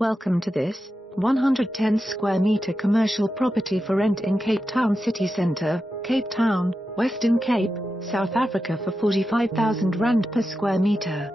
Welcome to this 110 square meter commercial property for rent in Cape Town city centre, Cape Town, Western Cape, South Africa for 45,000 rand per square meter.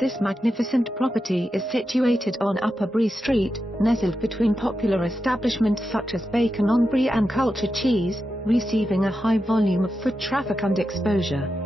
This magnificent property is situated on Upper Bree Street, nestled between popular establishments such as Bacon on Bree and Culture Cheese, receiving a high volume of foot traffic and exposure.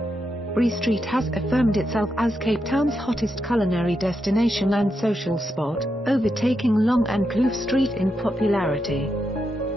Bree Street has affirmed itself as Cape Town's hottest culinary destination and social spot, overtaking Long and Kloof Street in popularity.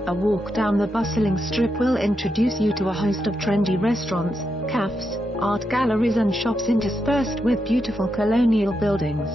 A walk down the bustling strip will introduce you to a host of trendy restaurants, cafes, art galleries and shops interspersed with beautiful colonial buildings.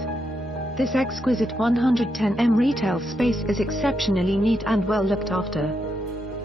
This exquisite 110m retail space is exceptionally neat and well looked after.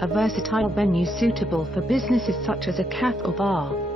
A versatile venue suitable for businesses such as a cafe or bar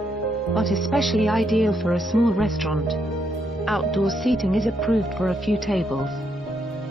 but especially ideal for a small restaurant. Outdoor seating is approved for a few tables.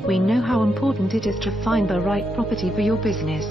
We know how important it is to find the right property for your business.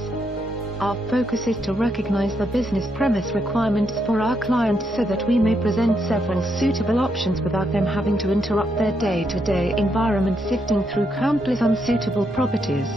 Our focus is to recognize the business premise requirements for our clients so that we may present several suitable options without them having to interrupt their day-to-day -day environment sifting through countless unsuitable properties.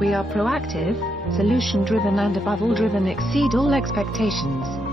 We are proactive, solution-driven and above all driven exceed all expectations.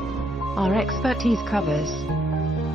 Our expertise covers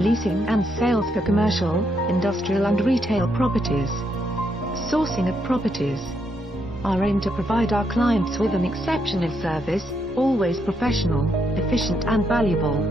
leasing and sales for commercial, industrial and retail properties, sourcing of properties. Our aim to provide our clients with an exceptional service, always professional, efficient and valuable.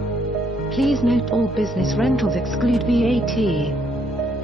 Please note all business rentals exclude VAT.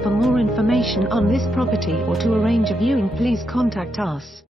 For more information on this property or to arrange a viewing please contact us.